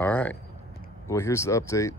All right. Well, here's the update.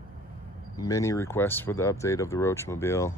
Many requests for the update of the Roachmobile.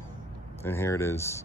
And here it is.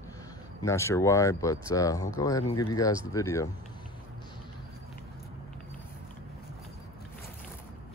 Not sure why, but uh, I'll go ahead and give you guys the video.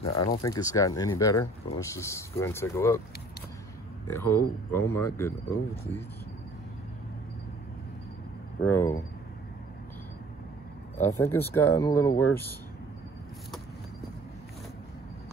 Now, I don't think it's gotten any better, but let's just go ahead and take a look. It hold, oh my goodness. Oh, please. Bro. I think it's gotten a little worse.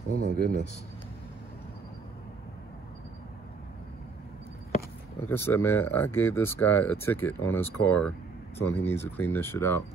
Oh my goodness. Like I said, man, I gave this guy a ticket on his car telling he needs to clean this shit out.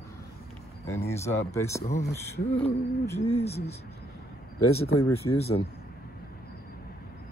And he's uh, basically, oh, shoot, Jesus. Basically refusing.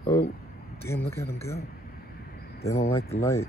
Oh, damn, look at him go. They don't like the light.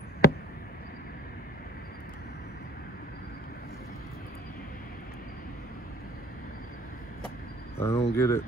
I don't get it.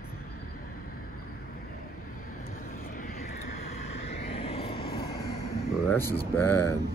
Oh, that's just bad.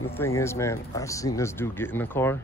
The thing is, man, I've seen this dude get in the car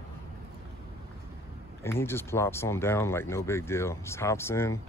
and he just plops on down like no big deal. Just hops in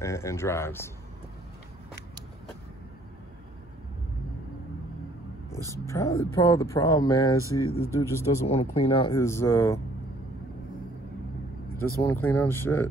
and, and drives. It's probably part of the problem, man. See, this dude just doesn't want to clean out his, uh, just want to clean out his shit.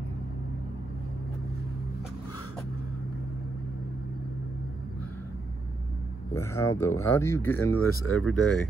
But how though? How do you get into this every day?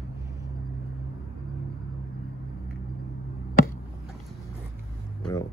Well,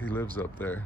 he lives up there.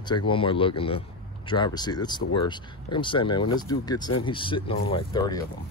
We'll take one more look in the driver's seat. That's the worst. Like I'm saying, man, when this dude gets in, he's sitting on like 30 of them.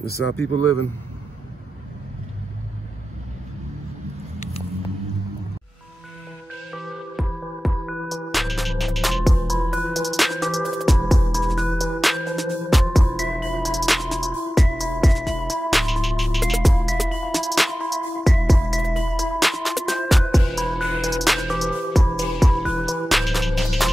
This is how people living.